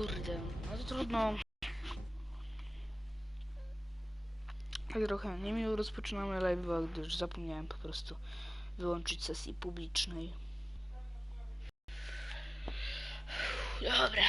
kurde, no to trudno. Tak trochę niemiło rozpoczynamy live'a, gdyż zapomniałem po prostu wyłączyć sesji publicznej. Dobra.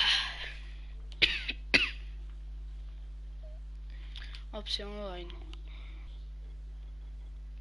Opcja online.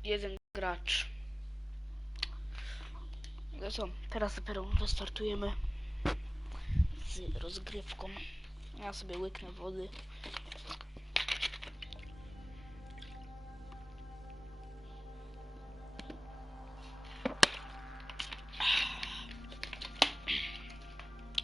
Jeden gracz. No co, teraz dopiero wystartujemy rozgrywką. Ja sobie łyknę wody.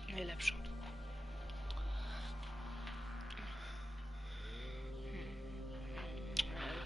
Najlepszą.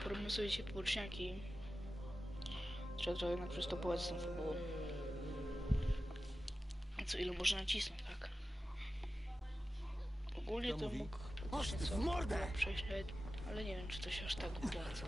Porobimy sobie dzisiaj poboczniaki. Trzeba trochę jednak przystopować z tą fabułą. Co ile można nacisnąć? Ogólnie to mógł w mordę! przejść nawet, ale nie wiem czy to się aż tak opłaca.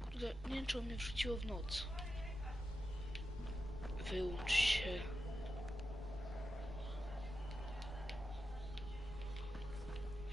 Kurde, nie wiem czy on mnie wrzuciło w noc. Wyłącz się.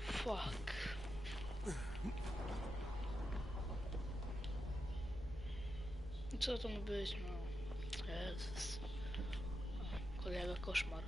Fuck. Co to ma być, no? Jezus. Kolega koszmar.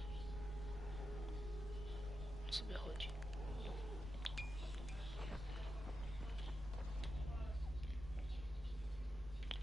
Sobie chodzi.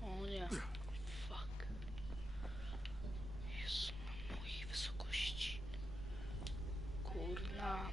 O nie. Fuck. Jezu, na mojej wysokości. Kurna.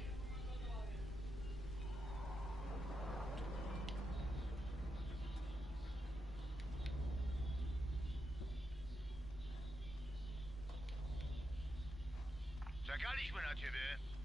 Czekaliśmy na ciebie.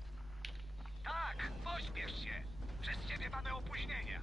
Tak, pośpiesz się. Przez ciebie mamy opóźnienia.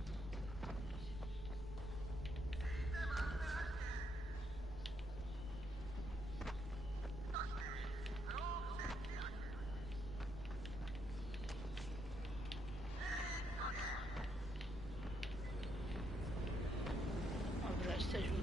Dobra, jesteśmy.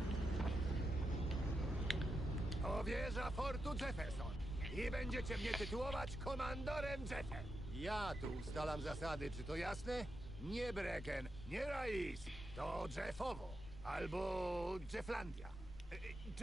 Wieża Fortu Jefferson. I będziecie mnie tytułować komandorem Jeffem. Ja tu ustalam zasady, czy to jasne? Nie Brecken, nie Rais. To Jeffowo. Albo Jefflandia. E,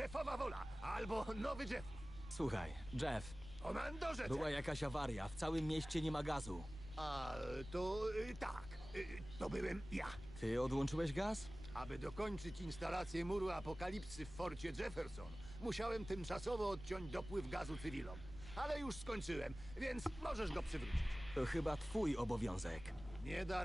Jeffowa wola. Albo Nowy Jeff. Słuchaj, Jeff, Komandorze była Jeff. jakaś awaria. W całym mieście nie ma gazu. A to y, tak. Y, To byłem ja. Ty odłączyłeś gaz? Aby dokończyć instalację muru apokalipsy w forcie Jefferson, musiałem tymczasowo odciąć dopływ gazu cywilom. Ale już skończyłem, więc możesz go przywrócić. To chyba twój obowiązek. Nie da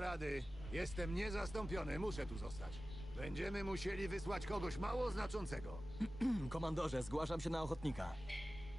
rady. Jestem niezastąpiony, muszę tu zostać. Będziemy musieli wysłać kogoś mało znaczącego. Komandorze, zgłaszam się na ochotnika.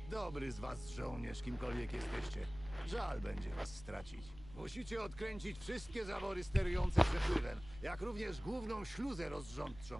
Dobry z was żołnierz, kimkolwiek jesteście. Żal będzie was stracić. Musicie odkręcić wszystkie zawory sterujące przepływem, jak również główną śluzę rozrządczą.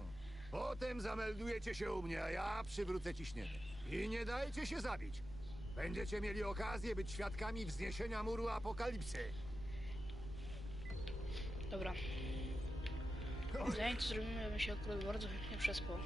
Potem zameldujecie się u mnie, a ja przywrócę ciśnienie. I nie dajcie się zabić. Będziecie mieli okazję być świadkami wzniesienia muru apokalipsy. Dobra. Zanim to zrobimy, bym się akurat bardzo chętnie przespał.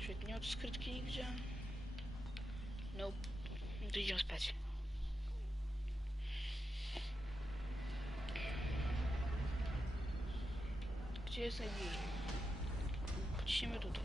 Świetnie, od skrytki nigdzie. No to idziemy spać. Gdzie jest najbliżej? Ciśniemy tutaj.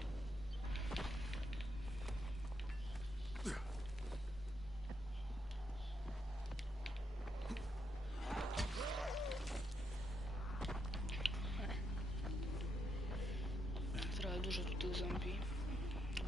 Trochę dużo tu tych zombie.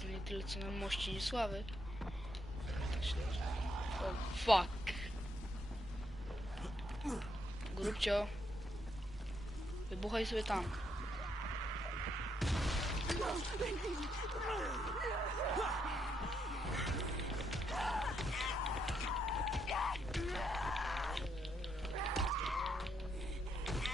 To nie tyle co na moście niesławy. Tak się nazywa. O fuck. Grubcio. Wybuchaj sobie tam.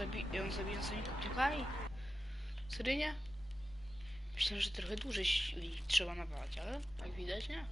Zabi ją zabiję samymi kopniakami? Serio nie? Myślę, że trochę dłużej trzeba nawalać, ale jak widać nie.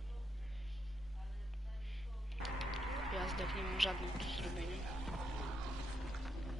Jazdek nie mam żadnych do zrobienia.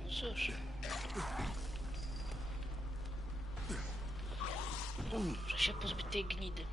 No cóż. Muszę się pozbyć tej gnidy.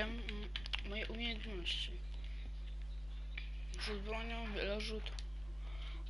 Mm, moje umiejętności. Rzut bronią, wielorzut,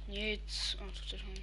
nic, o tu też mam.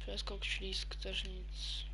Przeskok, ślisk, też nic.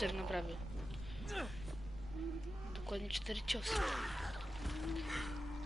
4 no prawie. Dokładnie 4 ciosy.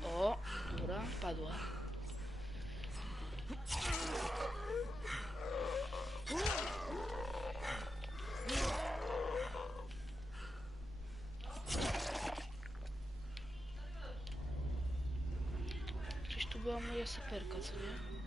O, dobra, padła. Coś tu była moja saperka, co nie?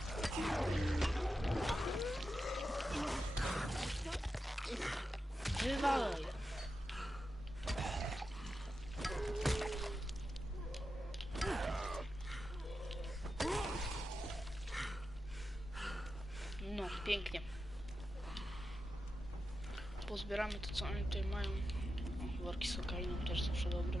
Pozbieramy to, co oni tutaj mają. O, worki z kokainą też zawsze dobre.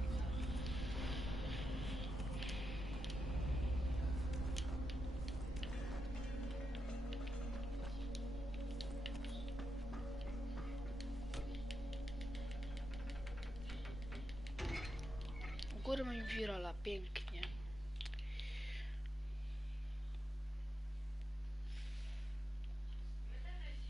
U góry mamy wirala, pięknie.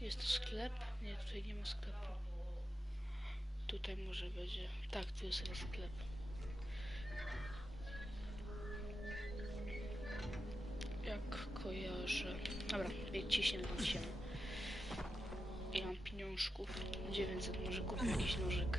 Jest to sklep? Nie, tutaj nie ma sklepu. Tutaj może będzie. Tak, tu jest sklep. Jak kojarzę. Dobra, ciśniemy tam się. Ja mam pieniążków. 900, może kupię jakiś nożyk.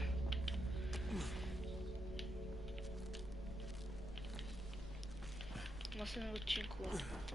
W następnym odcinku,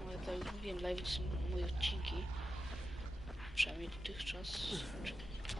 ale tak jak mówiłem, live są moje odcinki. Przynajmniej dotychczas. Czy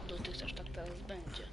dotychczas tak teraz będzie.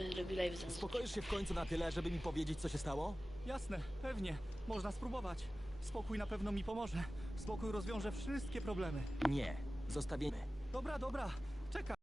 Będę robił live z się w końcu na tyle, żeby mi powiedzieć, co się stało? Jasne, pewnie. Można spróbować. Spokój na pewno mi pomoże. Spokój rozwiąże wszystkie problemy. Nie. Zostawiemy. Dobra, dobra, czekaj.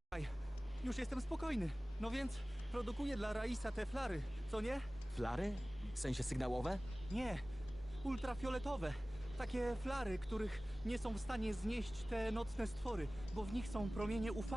Już jestem spokojny. No więc produkuję dla Raisa te flary, co nie? Flary? W sensie sygnałowe? Nie, ultrafioletowe. Takie flary, których nie są w stanie znieść te nocne stwory, bo w nich są promienie UV,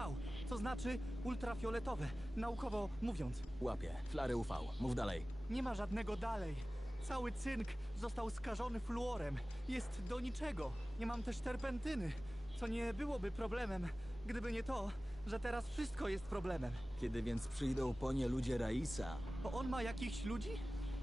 co znaczy ultrafioletowe, naukowo mówiąc. Łapie. Flary UV. Mów dalej. Nie ma żadnego dalej. Cały cynk został skażony fluorem. Jest do niczego. Nie mam też terpentyny, co nie byłoby problemem, gdyby nie to, że teraz wszystko jest problemem. Kiedy więc przyjdą po nie ludzie Raisa? Bo on ma jakichś ludzi?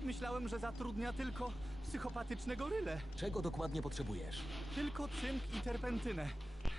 Myślałem, że zatrudnia tylko psychopatyczne goryle. Czego dokładnie potrzebujesz? Tylko cynk i terpentynę.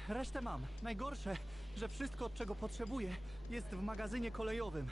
resztę mam. Najgorsze, że wszystko, czego potrzebuję, jest w magazynie kolejowym.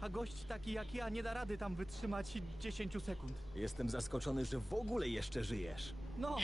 A gość taki jak ja nie da rady tam wytrzymać 10 sekund. Jestem zaskoczony, że w ogóle jeszcze żyjesz. No,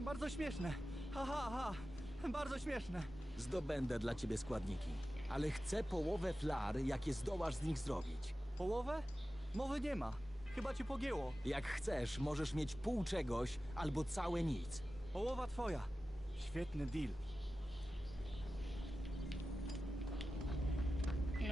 bardzo śmieszne. Ha, ha, ha. Bardzo śmieszne. Zdobędę dla ciebie składniki. Ale chcę połowę flar, jakie zdołasz z nich zrobić. Połowę? Mowy nie ma. Chyba cię pogięło. Jak chcesz, możesz mieć pół czegoś albo całe nic. Połowa twoja. Świetny deal.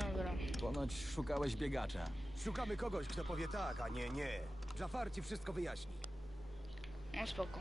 Dobra. Ponoć szukałeś biegacza. Szukamy kogoś, kto powie tak, a nie nie. Jafar ci wszystko wyjaśni. No spoko.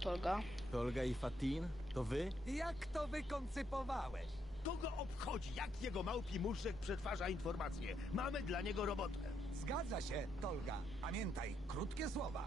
Tolga. Tolga i Fatin, to wy? Jak to wykoncypowałeś? Kogo obchodzi, jak jego małpi muszek przetwarza informacje? Mamy dla niego robotę. Zgadza się, Tolga. Pamiętaj, krótkie słowa.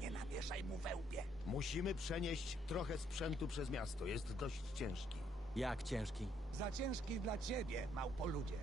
Nie namieszaj mu we łbie. Musimy przenieść trochę sprzętu przez miasto. Jest dość ciężki. Jak ciężki? Za ciężki dla ciebie, małpoludzie.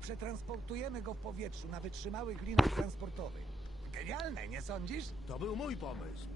Przetransportujemy go w powietrzu na wytrzymałych linach transportowych. Genialne, nie sądzisz? To był mój pomysł.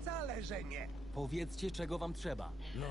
Wcale, że nie. Powiedzcie, czego wam trzeba. No,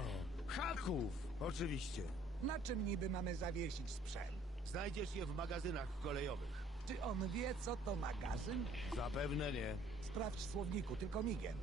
haków! Oczywiście. Na czym niby mamy zawiesić sprzęt? Znajdziesz je w magazynach kolejowych. Czy on wie, co to magazyn? Zapewne nie. Sprawdź w słowniku, tylko migiem.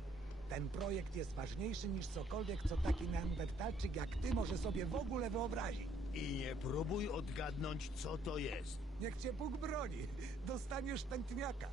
Ten projekt jest ważniejszy niż cokolwiek, co taki neandertalczyk jak ty może sobie w ogóle wyobrazić. I nie próbuj odgadnąć, co to jest. Niech cię Bóg broni. Dostaniesz tętniaka.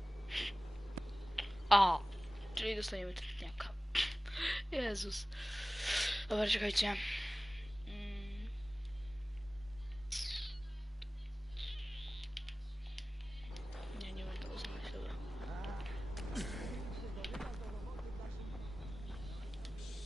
A, czyli dostaniemy trudniaka. Jezus. Dobra, czekajcie. Mm. Nie, nie mam tego znaleźć, dobra.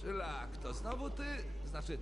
Szlak, to znowu ty? Znaczy,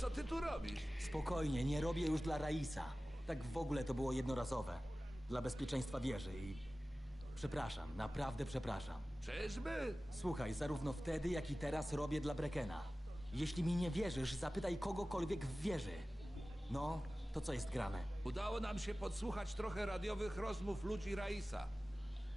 co ty tu robisz? Spokojnie, nie robię już dla Raisa. Tak w ogóle to było jednorazowe. Dla bezpieczeństwa wieży i... Przepraszam, naprawdę przepraszam. Czyżby? Słuchaj, zarówno wtedy, jak i teraz robię dla Brekena. Jeśli mi nie wierzysz, zapytaj kogokolwiek w wieży. No, to co jest grane? Udało nam się podsłuchać trochę radiowych rozmów ludzi Raisa.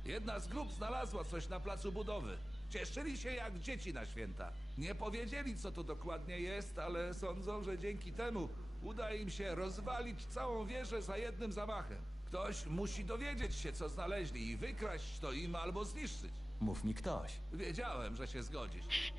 Jedna z grup znalazła coś na placu budowy. Cieszyli się jak dzieci na święta. Nie powiedzieli, co to dokładnie jest, ale sądzą, że dzięki temu uda im się rozwalić całą wieżę za jednym zamachem. Ktoś musi dowiedzieć się, co znaleźli i wykraść to im albo zniszczyć. Mów mi ktoś. Wiedziałem, że się zgodzisz.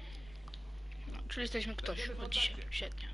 No, czyli jesteśmy ktoś Będziemy w od dzisiaj. kontakcie. Świetnie.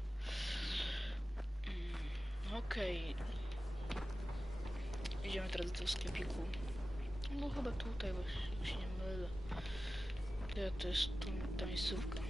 Mm, Okej. Idziemy teraz do sklepiku. No chyba tutaj, bo się- się nie mylę. Gdzie to jest tu, ta miejscówka?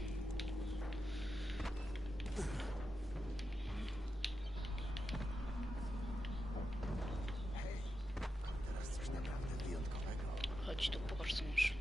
Chodź tu, popatrz co masz.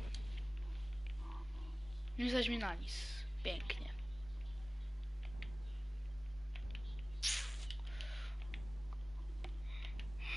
Nie zaś mi na nic. Pięknie.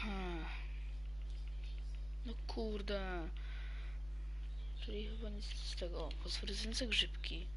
Hmm. No kurde. Czyli chyba nic z tego. Fosforyzujące grzybki.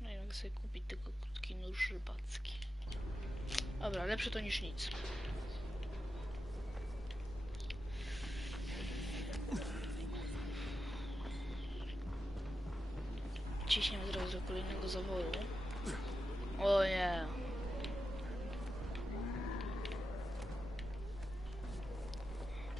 No i mogę sobie kupić tylko krótki nóż rybacki. Dobra, lepsze to niż nic. Ciśniemy teraz do kolejnego zaworu. O nie.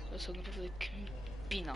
To jest naprawdę kpina.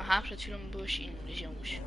Aha, przed chwilą byłeś inny ziomuś.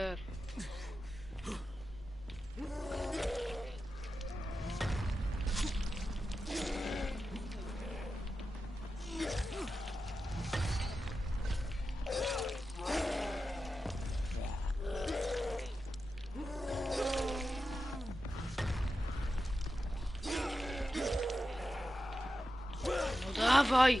Dawaj!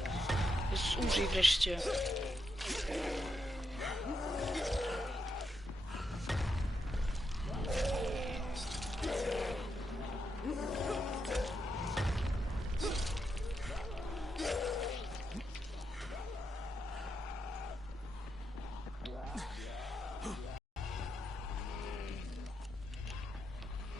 Umrzyj wreszcie.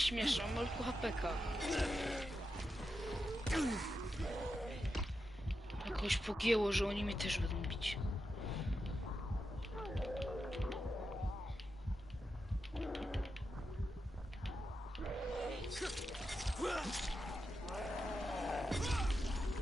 Jest śmieszne, mam malutku HPK. Jakoś pogięło, że oni mnie też będą bić.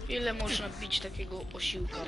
Ile można bić takiego osiłka?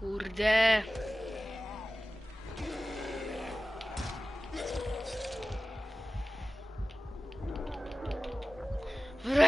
Kurde.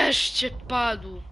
Wreszcie padł.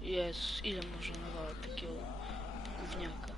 Jest, ile można nawalać takiego gówniaka?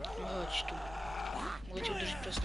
No chodź tu. Mogę cię uderzyć przez to?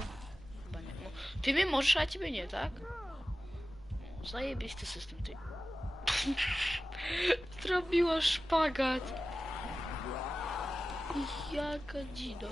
Chyba nie. No, ty mnie możesz, a ciebie nie, tak? No, zajebisty system, ty. Zrobiła szpagat. Jaka dzida.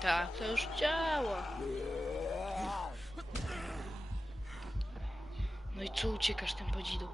Tak, to już działa. No i co uciekasz tym podzidą?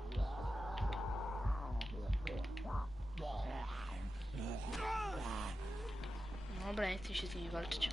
Dobra, nie chcę się z nimi walczyć.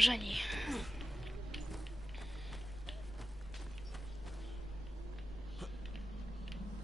Oblężeni.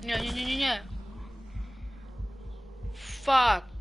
Nie, nie, nie, nie, nie. Fuck.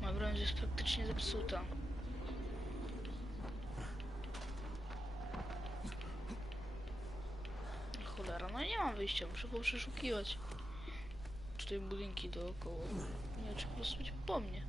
Moja broń jest praktycznie zepsuta. Cholera, no nie mam wyjścia, muszę go przeszukiwać. Tutaj budynki dookoła. Nie, czy po prostu będzie po mnie.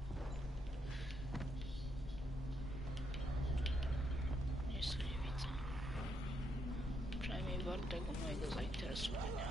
Nic tu nie widzę. Przynajmniej wartego mojego zainteresowania.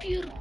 Wypier...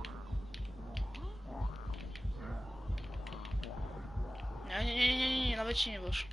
Nie, nie, nie, nie, nie, nawet się nie waż.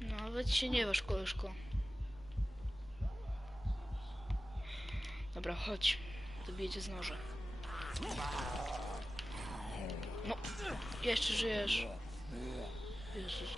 Nawet się nie waż, koleżko. Dobra, chodź. Dobijecie z noża. No, jeszcze żyjesz. Jezus.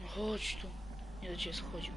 No chodź tu. Nie do ciebie schodził.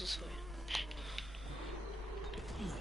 Za swoje.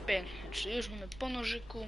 Pięknie, czyli już mamy po nożyku.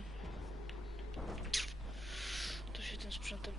To się tym sprzętem...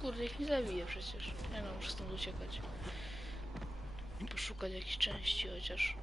Kurde, ich nie zabije przecież. Nie no, muszę stąd uciekać. Poszukać jakichś części chociaż.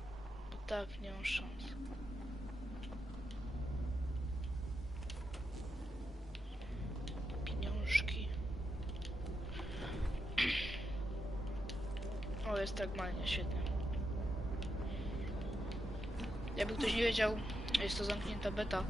Bo tak, nie mam szans. O, jest Trackmania, świetnie. Jakby ktoś nie wiedział, jest to zamknięta beta.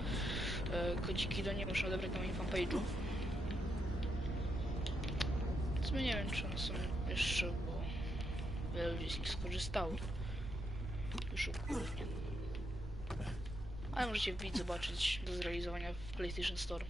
E, Kodziki do niej muszę odebrać na moim fanpage'u. W sumie nie wiem, czy one są jeszcze, bo wiele ludzi z nich skorzystało. Wyszukuję. Ale możecie wbić, zobaczyć do zrealizowania w PlayStation Store.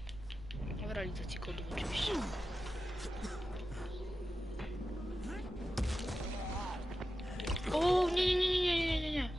W realizacji kodów oczywiście. O, nie, nie, nie, nie, nie, nie, nie.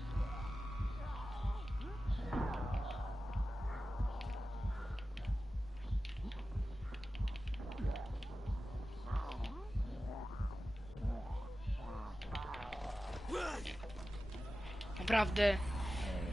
Naprawdę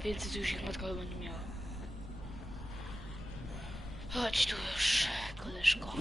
więcej tu już ich matka chyba nie miała. Chodź tu już, koleżko.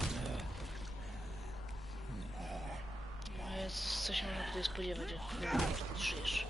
Jest, coś można tutaj spodziewać, czy ty żyjesz.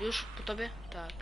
Już? Po tobie? Tak.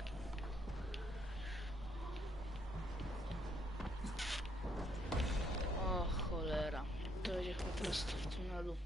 O cholera. To będzie chyba prosto w tunelu.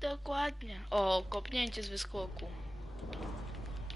Dokładnie. O, kopnięcie z wyskoku.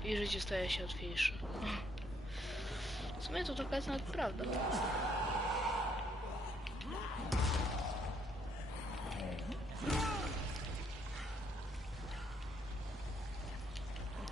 I życie staje się łatwiejsze. W sumie to taka jest nawet prawda.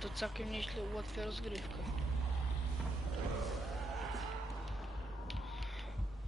To całkiem nieźle ułatwia rozgrywkę.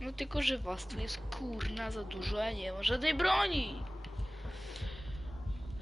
No tylko, że was tu jest kurna za dużo, a nie ma żadnej broni.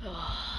Och.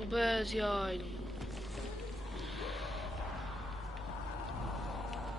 No bez jaj.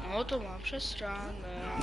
No to mam przestranę.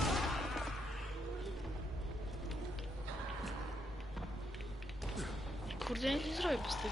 Kurde, nie zrobię bez tej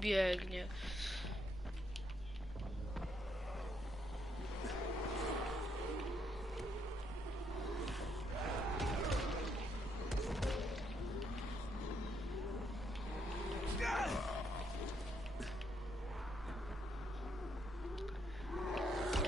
Biegnie.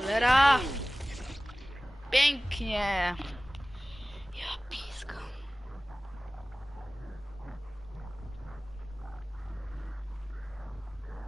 Cholera! Pięknie! Ja piskam.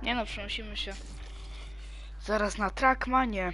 Nie no, przenosimy się zaraz na Trackmanie.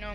No.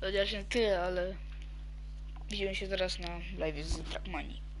Chociaż nie tyle, ale widzimy się zaraz na live z Trackmanii.